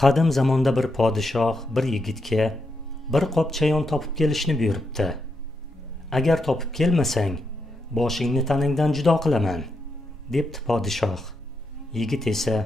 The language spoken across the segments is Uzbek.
qadim zamonda bir podshoh bir yigitga bir qop chayon topib kelishni buyuribdi. Agar topib kelmasang boshingni taningdan judo qilaman debdi podshoh. Yigit esa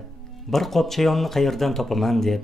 bir qop chayonni qayerdan topaman? deb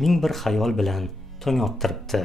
ming bir xayol bilan tong ottiribdi.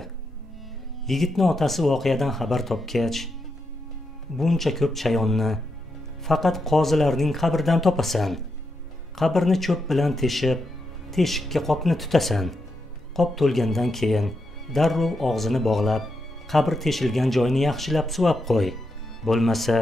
Yigitni otasi voqeadan xabar topgach buncha ko'p chayonni faqat qozilarning qabridan topasan. Qabrni cho'p bilan teshib teshikka qopni tutasan. Qop to'lgandan keyin darrov og'zini bog'lab qabr teshilgan joyni yaxshilab suvab qo'y. Bo'lmasa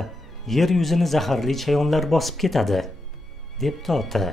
yer yuzini zaharli chayonlar bosib ketadi debdi ota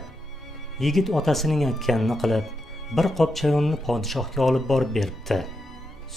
yigit otasining aytganini qilib bir qop chayonni podshohga olib borib beribdi.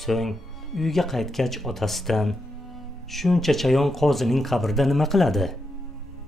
So'ng uyga qaytgach otasidan shuncha chayon qozining qabrida nima qiladi?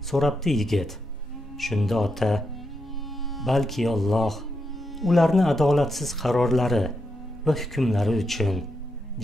so'rabdi yigit. Shunda ota balki Alloh ularni adolatsiz qarorlari va hukmlari uchun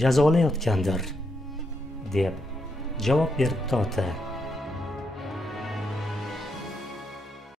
jazolayotgandir deb javob beribdi ota.